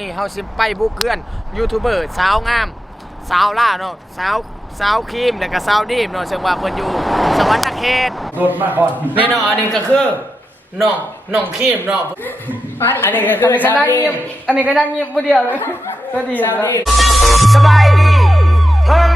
นี่เฮาสิไปบุกเพื่อนยูทูบเบอร์สาวงาม สาวล่าเนาะสาวสาวครีมแล้วก็สาวดีมเนาะซึ่งว่าเพิ่นอยู่สวรรค์เขตโดดมาก่อนนี่เนาะอันนี้ก็คือน้องน้องครีมเนาะอันนี้ก็คืออันนี้ก็สาวนั่งดีเงียมบอันนี้ก็นั่งเงียบผู้เดียวเลยก็ดีสาวแล้วดีมสบายดีเพิ่น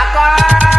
อากาศ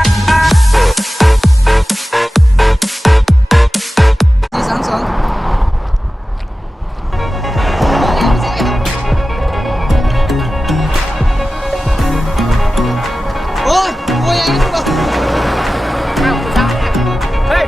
เฮ้ย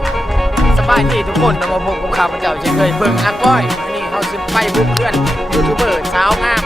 สบายดีทุกคนนะมาพบกับข้าพเจ้าเช่นเคยเบิ่งอาก้อยอันนี้เฮาสิไปบุกเพื่อนยูทูบเบอร์สาวงาม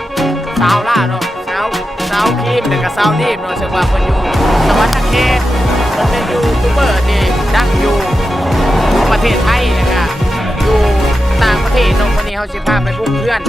สาวล่าเนาะสาวสาวครีมแล้วก็สาวดีมเนาะซึ่งว่าเพิ่นอยู่สวรรค์เขตเพิ่นเป็นยูทูบเบอร์ที่ดังอยู่ประเทศไทยนะครับอยู่ต่างประเทศเนาะวันนี้เฮาสิพาไปบุกเพื่อน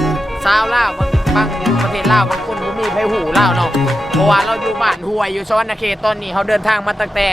สาวลาวบาง บางอยู่ประเทศลาวบางคนบ่มีไผหูลาวเนาะเพราะว่าเราอยู่บ้านห้วยอยู่สวรรค์เขตตอนนี้เฮาเดินทางมาตั้งแต่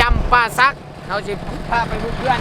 จำปาซักเฮาสิพาไปบุกเพื่อน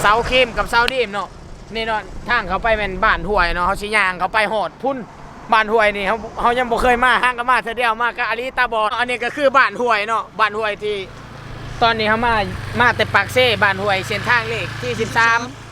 เสาครีมกับเสาดีมเนาะนี่เนาะทางเขาไปเป็นบ้านห้วยเนาะเขาสิย่างเขาไปหอดพุ่นบ้านห้วยนี่เขาเขายังบ่เคยมาห้างก็มาเธอเดียวมาก็อาลีตาบอดอันนี้ก็คือบ้านห้วยเนาะบ้านห้วยที่ตอนนี้เขามา มาแต่ปากเซ่บ้านห้วยเส้นทางเลขที่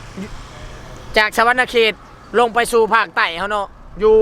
13 จากสวรรณเขต ลงไปสู่ภาคใต้เขาเนาะอยู่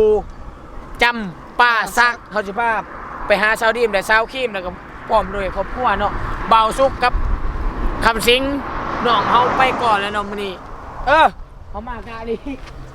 จำป่าซักเขาจะพาไปหาเสาดีมและเสาครีมแล้วก็พร้อมด้วยครอบครัวเนาะเบาสุกกับคำสิงน้องเขาไปก่อนแล้วน้องมันนี่เออเขามากาลี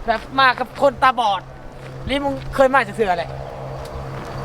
แบบมากับคนตาบอดนี่มึงเคยมาจากเสืออะไร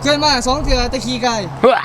เคยมาสองเถื่อตะขี้ไก่เฮ้ย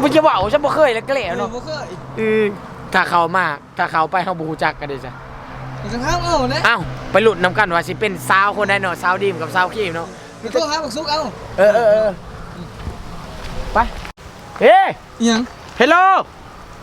มึงจะว่าฉันบ่เคยแล้วก็เหลวเออเนาะบ่เคยเออถ้าเขามาถ้าเขาไปเขาบูจักกันดิจ้ะ แต่กระทั่งเอาเนี่ยอ้าวไปหลุดน้ำกันว่าสิเป็นสาวคนใดเนาะสาวดีมกับสาวคีมเนาะมีตัวหาบักซุกเอาเออเออเออไปเฮ้ยเอียงเฮลโล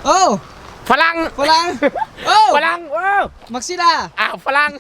โอ้ฝรั่งฝรั่งโอ้ฝรั่งเออมักซิดาอ้าวฝรั่ง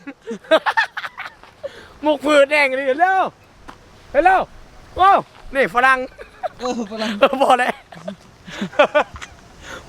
มุกผืดแดงเลยเร็วเฮลโลโอ้นี่ฝรั่งเออฝรั่งเออพอเลย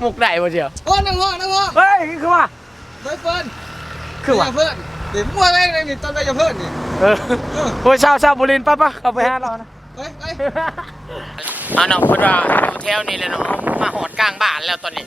มุกไหนวะเจียวโอ้นั่งห้อนั่งห้อเฮ้ยคือว่าเฮ้ยเพิ่น คือว่าเพื่อนเดี๋ยวมั่วไปเลยนี่ตอนไปกับเพื่อนนี่เออโอ้ยชาวชาวบุรีนป่ะป่ะเข้าไปหาเรานะไปไปเอาน้องเพิ่นว่าอยู่แถวนี้แหละเนาะเอามาหอดกลางบ้านแล้วตอนนี้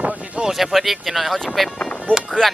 เขาสิโทรใช้เพิ่นอีกจังหน่อยเขาสิไปบุกเคลื่อน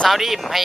ซาวดีมให้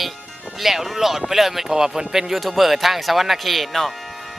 แหล้วรู้หลอดไปเลยเพราะว่าเพิ่นเป็นยูทูบเบอร์ทางสวรรณเขตเนาะ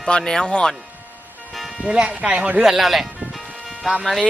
ตอนนี้เขาหอนนี่แหละไก่หอดเทือนแล้วแหละ ตามมาลี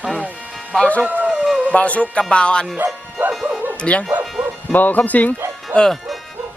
เอาเบาซุกเบาซุกกับเบาอัน เลี้ยงบอกคำสิงเออ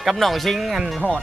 กับหน่องชิงอันหอด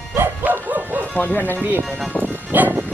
หอดเทือนนังดีเลยเนาะ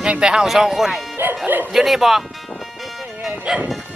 ยังแต่เฮาสองคนอยู่นี่บ่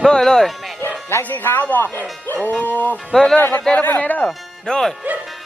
เลยเลยล้างสีขาวบ่โอ้เลยเลยขอบใจแล้วเป็นไงเด้อโดย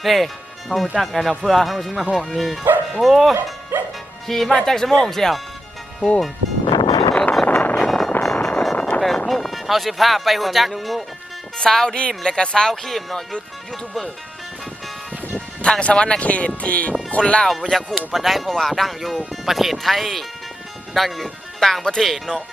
นี่เฮาจักกันเนาะเพื่อเฮาสิมาหอดนี่โอ้ยขี่มาจากชั่วโมงเชียวโอ้แต่มุเฮาสิพาไปหูจัก นึงมุซาวดีมและก็ซาวครีมเนาะยูยูทูบเบอร์ทางสวรรณเขตที่คนลาวบ่อยากฮู้ปานใดเพราะว่าดังอยู่ประเทศไทย ดังอยู่ต่างประเทศเนาะ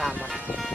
ตามมา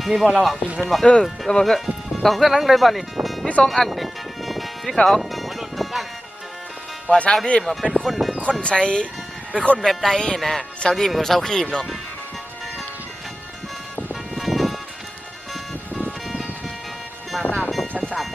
นี่บ่เราอะกินเพิ่นบ่เออเราบอกว่าเราเพื่อนนั่งเลยบ่นี่มีสองอันนี่สีขาวมาลุ้นกันว่าซาวดีมอะเป็นคนคนใช้เป็นคนแบบใดนะซาวดีมกับซาวครีมเนาะ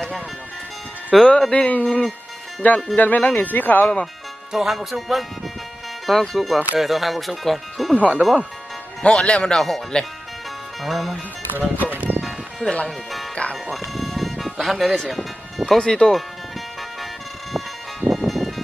สตร์ปัญญาเนาะเออนี่นี่นี่ยันยันไม่นั่งนี่สีขาวแล้วมั้งโทรหาบุกซุกเบิ่งนั่งสุกว่ะเออโทรหาบุกซุกก่อนสุกมันหอนได้ป่ะโหดเลยมันดาวโหดเลยเอามามาดิกำลังโหดเพื่อนลังอยู่บ่กล้าบ่แล้วทำได้ได้เสียของสีโต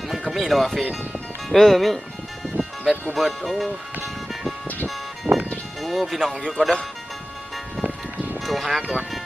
มันก็มีแล้วว่าเฟซเออมีแบตกูเบิดโอ้โอ้พี่น้องอยู่ก่อนเด้อโทรหาก่อนสุ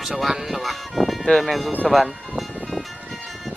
ขสวรรค์นะวะเออแมนสุกสวรรค์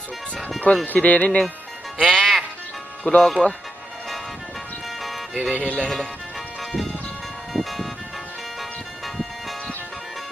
สุขสวรรค์คนขี้เดนิดนึงแหมกูรอกูอะเดี๋ยวๆเห็นเลยเห็นเลย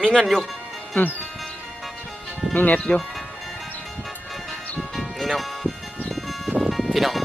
มีเงินอยู่อืมมีเน็ตอยู่นี่น้องพี่น้อง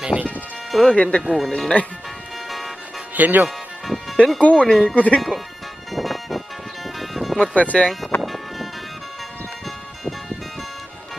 นี่นี่เออเห็นแต่กูนี่อยู่ไหนเห็นอยู่ เห็นกูนี่กูถึงกูห มืดเปิดเจง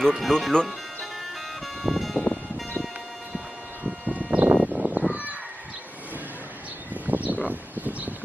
ลุ้นลุ้นลุ้น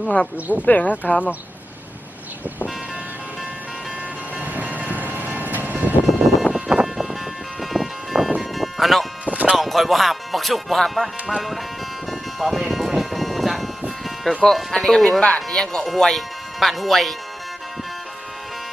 มาหาปุ๊บเด้งนะถามเอาอันน้อน้องคอยบ่หับบักชุกบ่หับปะมาลุนนะบ่เมนบ่เมนกูจะก็อันนี้ก็เป็นบ้านยังก็ห่วยบ้านห่วย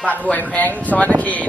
บ้านห้วยแข้งสวรรณเขต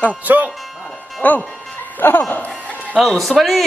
เอ้าชุกเอ้าเอ้าเอ้าสวัสดี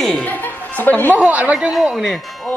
สวัสดีมาหอดมาจังโมงนี่โอ้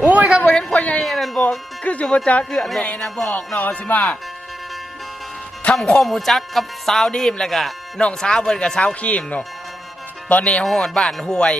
โอ้ยครับบ่เห็นพ่อใหญ่อันนั้นบอกคือสิบ่จักคืออันแม่นั้นนะบอกน้องสิมาทำความรู้จักกับสาวดีมแล้วก็น้องสาวเบิ่นกับสาวครีมเนาะตอนนี้เฮาฮอดบ้านห้วย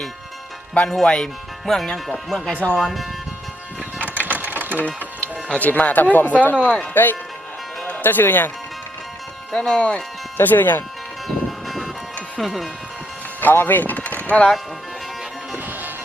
บ้านห้วย เมืองหยังเกาะเมืองไกรซอนนี่เอาจิมาทำความรู้สาจัวกน้อยเฮ้ยเจ้าชื่อหยังสาวน้อยเจ้าชื่อหยังเอามาพี่ น่ารัก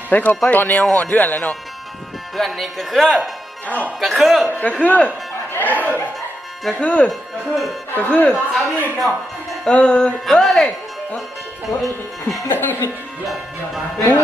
ไปเข้าไปตอนนี้เอาหอดเพื่อนแล้วเนาะเพื่อนนี่ก็คือก็คือก็คือก็คือก็คือสาวนี่เนาะเออเออเลยเออ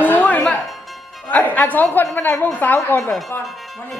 โอ้ยมา อันอันสองคนมันอันวงสาวก่อนเลยก่อนมานี่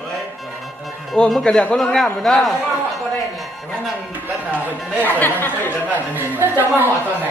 โอ้มึงกระเดียกคนลงงามอยู่นะจะมาหอดตัวได้เนี่ยแต่ว่านั่งรัดหนาเป็นเล่นเลยนั่งคุยกันบ้านจะหนึ่งจะมาหอดตอนไหน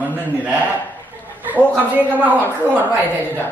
มันหนึ่งนี่แหละโอ้คำชี้ก็มาหอดคือหอดไหวแท้จุจ้ะ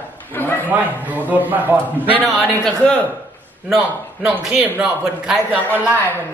ไม่โดดมาก่อนนี่เนาะอันนี้ก็คือน้องน้องคีมเนาะเพิ่นขายเครื่องออนไลน์เพิ่น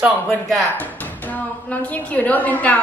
ช่องเพิ่นกะน้องน้องคิมคิวโดบเป็นเก่า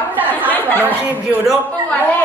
น้องคีมคิวดกเมื่อวานโอ้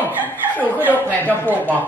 คิวคือดกแหละกระโปรงบอก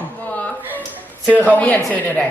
บอชื่อเขาเฮียนชื่อเดียวใด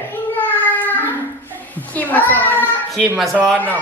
คิมมาสอนคีมมาซ้อนเนาะ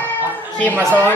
คีมมาซ้อน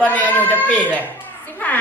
ตอนนี้อายุจะปีเลยสิบหา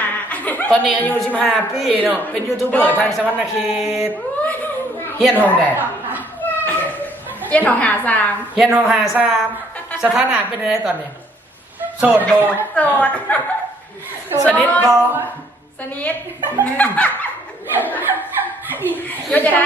ตอนนี้อายุ15ปีเนาะเป็นยูทูบเบอร์ทางสวรรณเขตเฮียนห้องใดเจ็ดของหาสามเฮียนห้องหาสามสถานะเป็นยังไงตอนนี้ โสดบ่โสดสนิทบ่สนิทโยจะนะ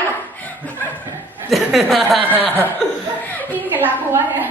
อินกันละหัวเนี่ย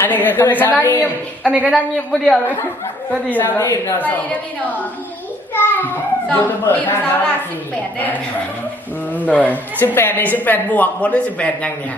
อันนี้ก็อัคืนอนี้ก็สาวนั่งดีเงียบอันนี้ก็นั่งเงียบผู้เดียวเลยก็ดีสาวนะดีเนาะไปสองดีเด้อพี่น้องสองปีมสาวลาสิบแปดเด้ออืมเลยสิบแปดในสิบแปดบวกบนด้วยสิบแปดยังเนี่ย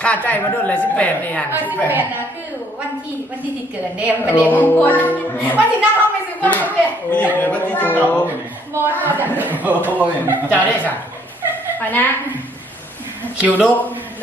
ค่าใจมาด้วยเลยสิบแปดเนี่ยเออสิบแปดนะคือวันที่วันที่ติดเกิดเด้มันเป็นเด็กมงคลวันที่นั่งห้องไปซื้อของเด้ไม่ยิงเลยว่าที่จิ้งเก่าเนี่ยบอสมาจากโอ้โหเนี่ยเจ้าได้สั่ง ไปนะ คิวดุก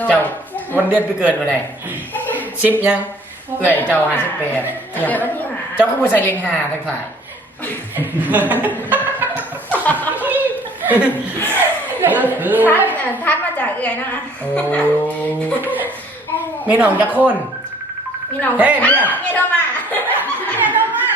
เจ้าวันเดือนไปเกิดวันไหนสิบยังเอื่อยเจ้าหาสิบแปดเกิดวันที่หาเจ้าก็ไปใส่เลงหาทั้งถ่ายทัดทัดมาจากเอื่อยนะคะโอ้มีน้องจะคน มีน้องเฮ้ยเมีย เมียโทรมาเมียโทรมา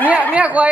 เนี่ยเนี่ยคอย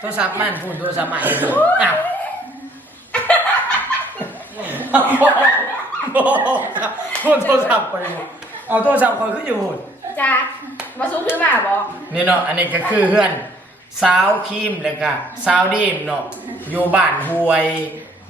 โทรศัพท์มันพูดโทรศัพท์ใหม่อ้าว พูดโทรศัพท์ไปเอาโทรศัพท์คนขึ้นอยู่พูดจ้าบอสู้คือมาบอกนี่เนาะอันนี้ก็คือเพื่อนสาวครีมแล้วก็สาวดีมเนาะอยู่บ้านห้วย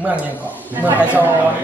เมืองหยังเกาะเมืองไกรซอน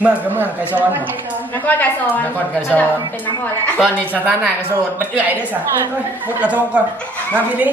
เมืองก็เมืองไกรซอนเนาะ นครไกรซอนนครไกรซอน เป็นนครแล้วตอนนี้สถานะกระโสดมันเอื่อยได้สักเอ้ยเอ้ยพุดกระทงก่อนมาพี่นี้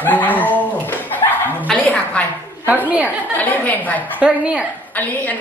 โอ้อันนี้หักไปทักเนี่ยอันนี้เพลงไป เพลงเนี่ยอันนี้อัน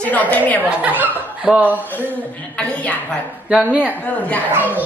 ชิโนเตเมียบอกบอเอออันนี้อยากไปอย่างเนี่ยเอออยากใช่ไหม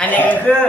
อันนี้ก็คือ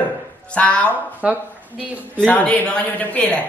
สาวทักดีมลิงสาวดีน้องอายุจะปีเลย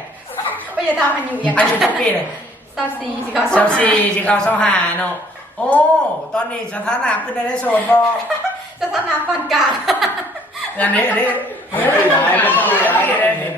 ไม่จะทำมันอยู่อย่างอายุจะปีเลยซาซีสิเขาสาวสี่สิเขาสาวหาเนาะโอ้ ตอนนี้สถานะคือได้โสดบอสถานะปันกลาง อันนี้อันนี้เฮ้ย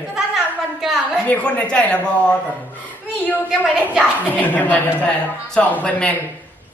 สถานะปันกลางมีคนในใจแล้วบอตอนนี้มีอยู่แกไม่ได้ใจนี่คือมันจะใช่สองเป็นแมน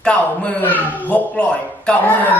เก้าหมื่นหกร้อยเก้าหมื่น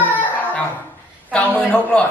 เก้าเก้าหมื่นหกร้อย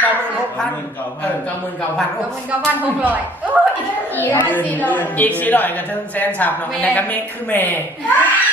เก้าหมื่นหกพันเออเก้าหมื่นเก้าพันก็มันก็บ้านหกร้อยโอ้ยอีกแล้วสี่ร้อยอีกสี่ร้อยก็ถึงแสนสามเนาะอันนั้นก็เมฆคือเมย์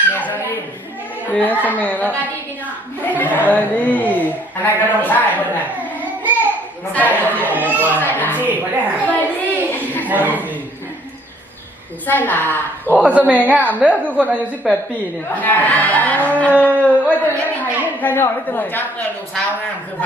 เมย์เท่านี้เรียนเสน่แล้วสวัสดีพี่น้อง เลยดิอันนั้นก็ต้องใช่คนน่ะ ต้องใช่คนที่สี่คนได้หาสวัสดีใช่ล่ะโอ้เสน่ห์งามเด้อคือคนอายุ 18 ปีนี่เออโอ้ยตัวนี้ไม่หายเงินใครหน่อยไม่ตัวไหนจักเลยลูกสาวงามคือไป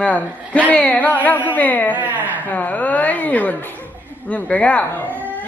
นั่นคือเมย์เนาะงามคือเมย์อ่าเอ้ยหุ่นยิ้มก็งาม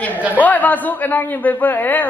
ยิ้มกันโอ้ยมาซุกไอ้นางยิ้มไปเปื่อยเอ้ย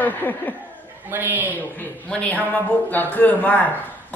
มื่อนี้อยู่พี่มื่อนี้เฮามาบุกก็คือว่า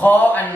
ขออัน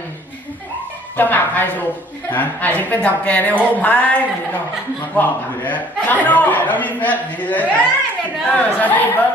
จะหมากไพสุกฮะอาจจะเป็นถับแกในโฮมให้เนาะมาบบออกกอยู่แล้วน้องโน่แล้วมีแพทย์ดีเลยเฮ้ยเป็นเนเออะอสวัสดีเบิ้ง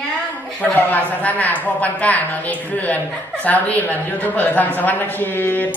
ยังเพิ่นบอกว่าสถานะพ่อปันก้าเนาะนี่คืออันซาวดี้มันยูทูบเบอร์ทางสวรรค์เขต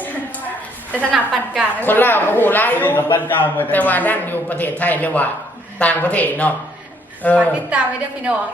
แต่สนับปันกลางคนลาวก็ฮู้หลายอนี่ยู่ กับบ้านกลางหมดแต่ว่าดั้งอยู่ประเทศไทยหรือว่า ต่างประเทศเนาะเออ ฝากติดตามไว้ด้วยพี่น้อง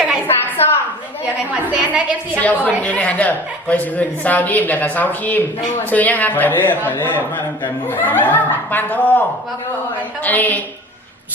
ยังไงสามซ่องยังไงหัวเซนนะ FC เสียวขึ้นอยู่ในฮันเดอร์คอยสิขึ้นซาวดี้แล้วก็ซาวครีมชื่อยังครับไปเล่ไปเล่มาทำการมือหาเนาะปานทองว่าพอกันเท่าอันนี้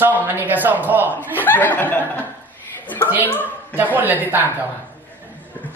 ซ่องอันนี้ก็ซ่องข้อจริงจะคนเลยติดตามเจ้า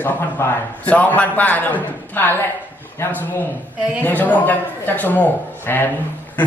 สองพันปลายสองพันป้าเนาะผ่านแล้วย่างสมุงเออหนึ่งชั่วโมงจักจักชั่วโมงแสน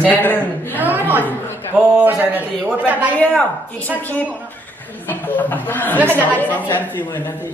แสนหนึ่งเออหอดอีกอะโอ้แสนนาทีโอ้ยแป๊บเดียวอีกสิบคลิปแล้วก็จะอะไรสองนะแสนสี่หมื่นนาที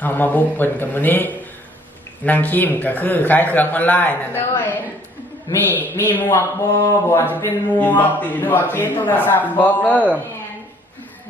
เอามาบุกเปิดกับมื้อนี้นางคิมก็คือขายเครื่องออนไลน์นั่นโดน่ะยมีมีหมวกบ่บ่ว่าจะเป็นหมวกหรือว่าเคสโทรศัพท์บอกเด้อ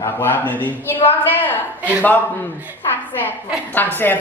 ปากวาร์ปหน่อยดิยินวอล์กเดอร์อินบ็อกอืมฉากแสบทักเสร็จ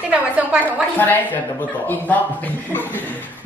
ที่แบบว่าส่งไปของว่าอีก เท่าไหร่แค่ตะบุตรอินบ็อก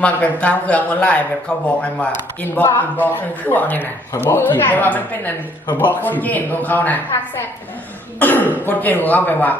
มันเป็นทางเครื่องออนไลน์แบบเขาบอกอันว่าอินบ็อกอินบ็อกคือว่าเนี่ยนะขอบอกทีแต่ว่ามันเป็นอันขอบอกกฎทีเกณฑ์ของเขานะฉากแสบกฎเกณฑ์ของเขาแบบว่า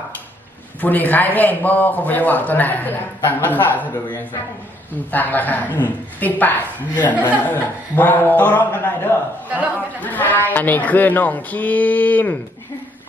ผู้นี้ขายแพงบ่เขาบ่จะว่าตัวไหนต่างราคาเท่าเดิมยังไงต่างราคาอืมติดป้ายเลื่อนไปเออบ่ตัวร้องกันได้เด้อแล้วลงกันนะอันนี้คือน้องคิม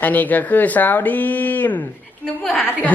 อันนี้ก็คือสาวดีมนุ่มมือหาสิคะ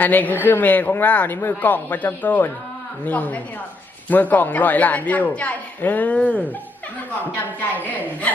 อันนี้ก็คือเมย์ของเรานี่มือกล่องประจำต้น นี่มือกล่องร้อยล้านวิวเออ เมื่อก่อนจำใจเด้อนี่เด้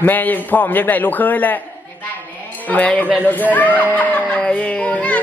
อแม่ยังพร้อมอยากได้ลูกเคยแหละ อยากได้แล้วแม่อยากได้ลูกเคยแล้วเย้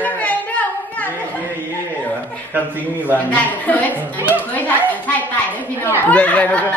ทำไมเด้อมึงงานเย่เย่เย่วะคำซิงมีวัอนยากได้ก็เคยอันนี้เคยถ้าใช่ใต้เด้อพี่น้องอยากได้ลูกเคย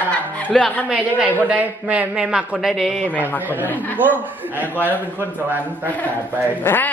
เลือกให้แม่อยากได้คนใดแม่แม่มักคนใดเด้แม่มักคนใดไอ้กอยแล้วเป็นคนสวรรค์ตัดขาดไปฮ่า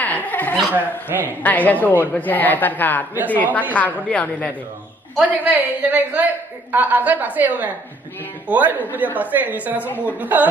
แม่ไอ้กระโดดมันใช่ไอ้ตัดขาดไม่ตีตัดขาดคนเดียวนี่แหละดิโอ้ ยจังไดจังไดเคยอ่าอ่าเคยปากเซ่บ่แม่แม่โอ้ยลูกคนเดียวปากเซ่นี่สนับสนุนเออ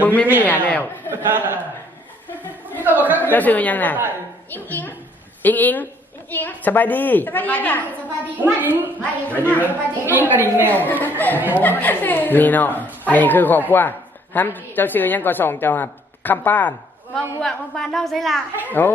มึงไม่มีอะแล้วนี่ตัวบ่เคยแล้วชื่อยังน่ะอิงอิงอิงอิงอิงอิงสบายดีสบายสบายดีดีค่ะสบายดีอุ้ยอิงมาอีกมาสบายดีอิงกระดิ่งแมวนี่เนาะนี่คือครอบครัวทำเจ้าซื้อยังก็ส่งเจ้าครับคำป้าน มองบวกมองบานเล่าใส่ละโอ้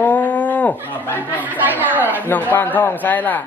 ใส่ละน้องป้านทองใช่ล่ะ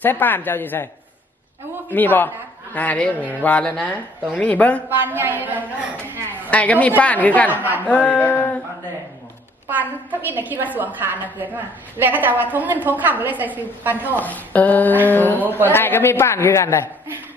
ใช่ป้านเจ้าอยู่ใช่มีบ่อ่าดิวานแล้วนะต้องมีเบิ้งปานใหญ่เลยไอ้ก็มีป้านคือกัน เออบ้านแดงปานทับอินน่ะคิดว่าสวมขานะเพื่อนว่าแล้วก็จะว่าทงเงินทงคำก็เลยใส่ซื้อปานทองเออไอ้ก็มีป้านคือกันเลย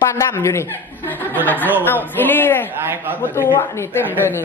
ป้านดำอยู่นี่ เอ้าอีลี่เลยไอ้เขาประตูอะนี่เต็มเลยนี่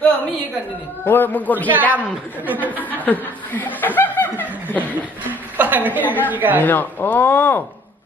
เออมีอีกกันอยู่นี่โอ้ยมึงกดขี้ดปากนี่อีกกันำนี่เนาะโอ้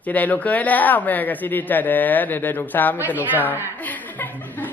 สิได้ลูกเคยแล้ว แม่ก็สิดีใจเด้อเดี๋ยวได้ลูกสาวมีแต่ลูกสาว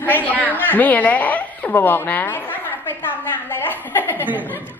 ไปเนี่ยมีแหล้วบ่บอกนะสามารถไปตามน้ำได้แล้ว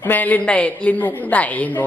แม่ลินได้ลินมุกได้เห็นบ่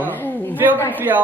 เฟี้ยวกันเฟี้ยว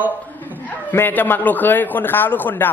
แม่จะมักลูกเคยคนขาวหรือคนด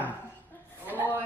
โอ้ย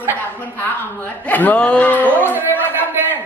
คนดำคนขาวเอาเมิดำเมื่โอ้อยจะเป็นมาดำแดง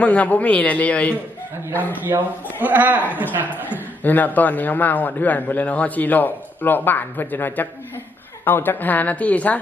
มึงทำบ่มีเลยเลยเอ้ยอันนี้ดำเขียวอ่านี่นะตอนนี้เขามาหอดเฮือนเพิ่นเลยเนาะเขาชี้เลาะเลาะบ้านเพิ่นจะหน่อยจัก เอาจักหานาทีซะ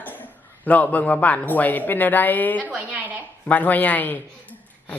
เลาะเบิ่งว่าบ้านห้วยนี่เป็นแนวใดกันหัวใหญ่ได้บ้านห้วยใหญ่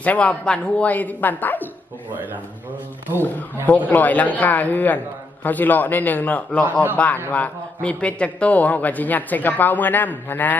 ใช่ว่าบ้านห้วยบ้านใต้พวกร้อยหลังก็ถูกหกร้อยหลังคาเฮือนเขาสิเลาะได้หนึ่งเนาะเลาะออกบ้านว่า มีเป็ดจักโตเฮาก็สิยัดใส่กระเป๋าเมื่อนํหั่นนะ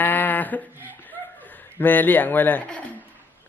แม่เลี้ยงไว้เลย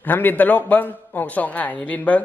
ทำดินตลกเบิ่งออกสองอ้ายนี่ลินเบิ่ง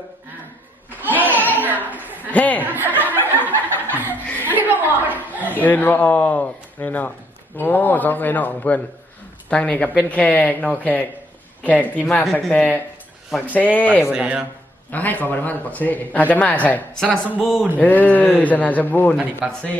เฮ้ไปหาเฮ้พี่ก็มองลินบ่ออกนี่เนาะโอ้สองไอ้น้องเพิ่นทางนี้ก็เป็นแขกเนาะแขก แขกที่มาตั้งแต่ปักเซ่เสีพุ่นยน่ะแล้วให้ขอบารมาจากปักเซ่อาจจะมาใส่สนับสมบูรณ์เออชนะสมบูรณ์อันนี้ปักเซ่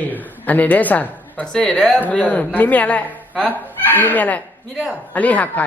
อันนี้เด้สันปากเซ่เด้อผู้เดียวมีเมียแหละฮะมีเมียแหละมีเด้ออันนี้หักไผ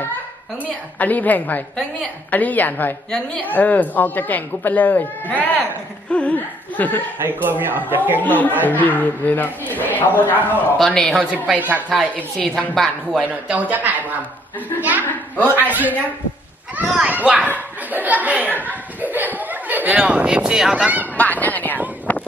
ทั้งเมียอันนี้แพงไผทั้งเมียอันนี้หยานไผยันเมียเออ ออกจากแก่งกูไปเลยแฮ่ไอ้กลัวมีออกจากแก๊งเราไปถึงวิ่งนี่เนาะเอาโบจ้าเขาหรอตอนนี้เขาสิไปทักทาย FC ทางบ้านหวยเนาะเจ้าจักอายบ่ครับยักษ์เอออายชื่อยังไอ้ว้ายนี่นี่เนาะ FC เอาทั้งบ้านยังไงเนี่ย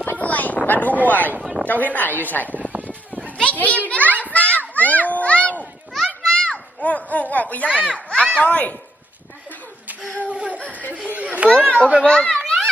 มาด้วยบ้านห้วยเจ้าเห็นหน้าอยู่ใส่ได้ทีมรถเฝ้าว้าวว้าวรถเฝ้า โอ้โอ้ออกอีกยังไงเนี่ยอาก้อย โอ้โอ้ไปเบิ่ง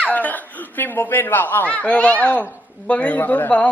เออ พิมพ์ บ่เป็นเปล่าเอ้าเออว่าเอ้าเบิ่งใน YouTube เปล่า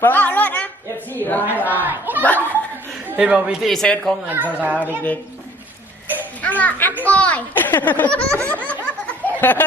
เปล่าเอารถนะ FC ร้ายลายเห็นบอกวิธีเซิร์ชของเงินสาวๆเด็กเอามาอักก้อย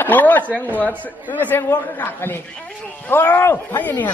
โอ้เสียงหัวๆคือเสียงหัวก็กักกันนี่โอ้พายเนี่ย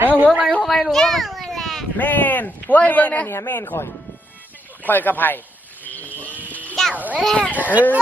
เออหัวไม่หัวไม่รู้ว่ามันแม่นเว้ยเบิ่งเนี่ยแม่เนี่ยแม่นคอยคอยกับไผ่เจ้าเออ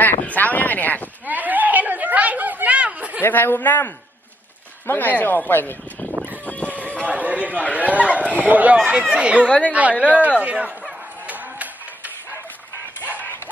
ฮะสาวยังไงเนี่ยฮะเห็นหนูจะถ่ายรูปน้ำเด็กไทยหุบน้ำมึงไงจะออกไปนี่โอ้ยอกเอ็กซี่อยู่กันยังหน่อยเลย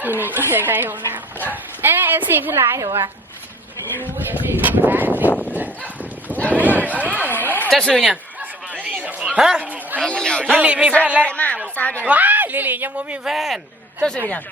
ทีนี้เด็กใครของน้ำเอ๊ะเอฟซีคือร้ายเหรอวะจะซื้อยังฮะลิลี่มีแฟนแล้วมาวันเสาร์เดือนว้ายลิลี่ยังไม่มีแฟน เจะซื้อยัง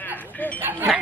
น่ะ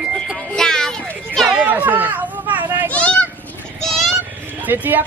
จับเจ้าเรียกจะซื้อยังเอาเบาๆได้เจี๊ยบเจี๊ยบ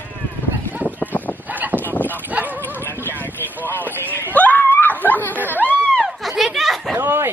เจ๊เจี๊ยบโอ้ย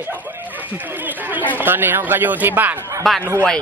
ตอนนี้เราก็อยู่ที่บ้านบ้านห้วย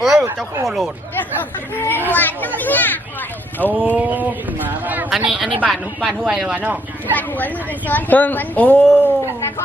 เออเจ้าคู่โหลดหวานต้องไม่ยากหวานโอ้อันนี้อันนี้บ้านบ้านห้วยเลยวะเนาะหวานหัวลูกเป็นซ้อนเพิ่งโอ้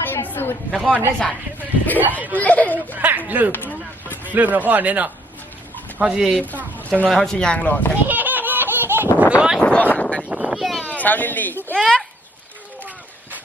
เต็มสูตรนครได้สัตว์ ลืมลืมนครเนี่ยเนาะเขาชีจังน้อยเขาชียางหล่อใช่โอ้ยตัวหักกันดิชาวลิลลี่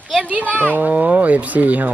เกมพี่มาโอ้เอฟซีเฮา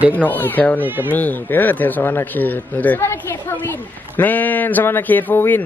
เด็กหน่อยแถวนี้ก็มีเด้อแถวสวรรณเขตนี่เด้อว่าเขตพวินแม่นสวรรณเขตโฟวิน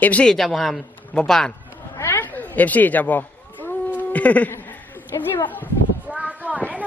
เอฟซีจะบ่ฮัมบ่ปานฮะเอฟซีจะบ่เอ็มจีบอกลาก่อนแล้วเน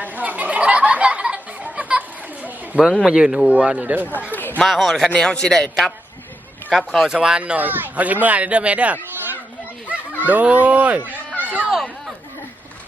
าะเบิ้งมายืนหัวนี่เด้อมาหอดคันนี้เฮาสิได้กลับกลับเข้าสวรรค์หน่อยเฮาสิเมื่อเด้อแม่เด้อโดยชูม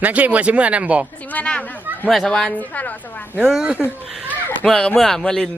นักขี้มือสิเมื่อนำบ่สิเมื่อน้ำเมื่อสวรรค์ข้าหล่อสวรรค์นึเมื่อก็เมื่อเมื่อลิน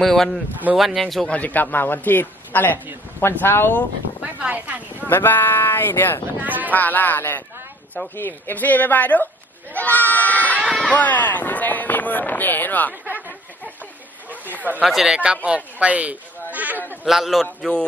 มือวันมือวันยังสุกเขาจะกลับมาวันที่อะไรวันเสาร์บายบายทางนี้บายบายเนี่ยสิพาล่าแหละเสาร์คีมเอฟซีบายบายดู ว้าใจมีมือนี่เห็นป่ะเขาจะได้กลับออกไปลัดรถอยู่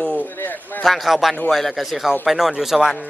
ทางเขาบันห้วยแล้วก็สิเขาไปนอนอยู่สวรรค์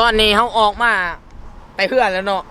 ตอนนี้เขาออกมาไปเพื่อนแล้วเนาะ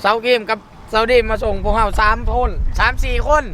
เซาเกมกับเซาดีมมาส่งพวกเขาสามคนสามสี่คน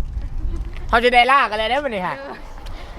เขาจะได้ลากันเลยได้ไหมนี่ฮะ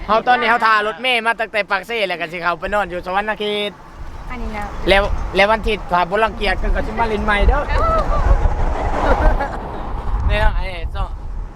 เขาตอนนี้เขาทารถเมย์มาตั้งแต่ปากเซ่แล้วกันสิเขาไปนอนอยู่สวรรค์เขต อันนี้นะแล้วแล้ววันที่ผ่าบุรังเกียจกันก็ชิมาลินใหม่เด้อเนี่ยเนาะไอ้โซ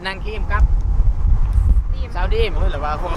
นางคีมครับสาวดีมเฮ้ยหรือว่าพวก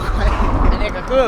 อันนี้ก็คือ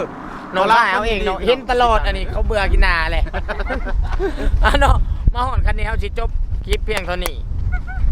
น้องชายเอาเองเนาะเห็นตลอดอันนี้เขาเบื่อกินนาเลยอะเนาะมาหอนคันนี้เขาสิจบคลิปเพียงเท่านี้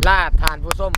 ล่าทานผู้ส้ม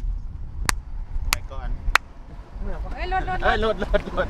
เฮ้ยรถรถเอ้ยรถรถรถ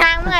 ยางเมื่อ